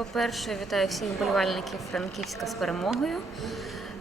По-перше, вітаю всіх вболівальників Франківська з перемогою.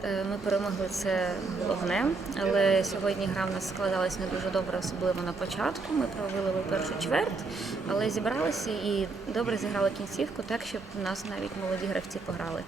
Е, Ми перемогли це головне, але сьогодні гра в нас складалась не дуже добре, особливо на початку. Ми провели першу чверть, але зібралися і добре зіграли кінцівку, так щоб у нас навіть молоді гравці пограли.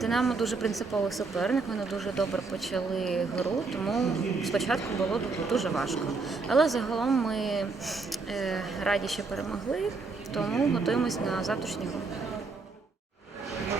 Динамо дуже принциповий суперник. Вони дуже добре почали гру, тому спочатку було дуже важко. Але загалом ми раді, що перемогли, тому готуємось на завтрашню гру.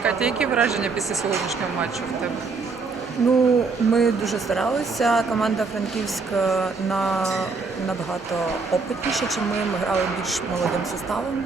Катя, які враження після сьогоднішнього матчу в тебе? Ну, ми дуже старалися. Команда Франківська на набагато опитніша, ніж ми. Ми грали більш молодим составом.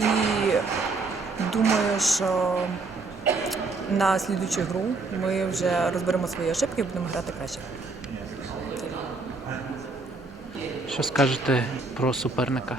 І думаю, що на слідучу гру ми вже розберемо свої ошибки і будемо грати краще. Що скажете про суперника?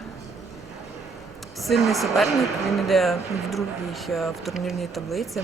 Сильний суперник, він йде в другій е, в турнірній таблиці.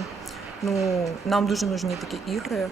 Ну, нам дуже нужні такі ігри,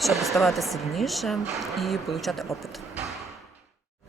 щоб ставати сильніше і отримати опит.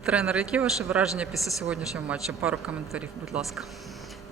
Тренер, які ваші враження після сьогоднішнього матчу? Пару коментарів, будь ласка.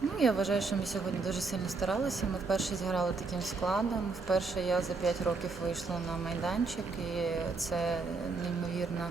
Ну, я вважаю, що ми сьогодні дуже сильно старалися. Ми вперше зіграли таким складом. Вперше я за 5 років вийшла на майданчик, і це неймовірна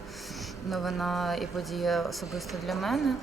новина і подія особисто для мене.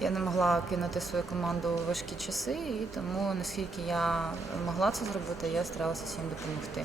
Я не могла кинути свою команду у важкі часи, і тому наскільки я могла це зробити, я старалася всім допомогти.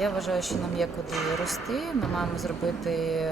Я вважаю, що нам є куди рости. Ми маємо зробити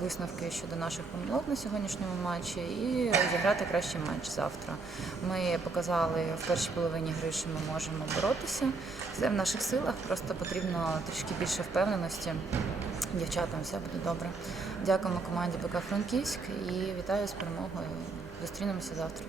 висновки щодо наших помилок на сьогоднішньому матчі і зіграти кращий матч завтра. Ми показали в першій половині гри, що ми можемо боротися. Це в наших силах. Просто потрібно трішки більше впевненості. Дівчатам все буде добре. Дякуємо команді БК Франківськ і вітаю з перемогою. Зустрінемося завтра.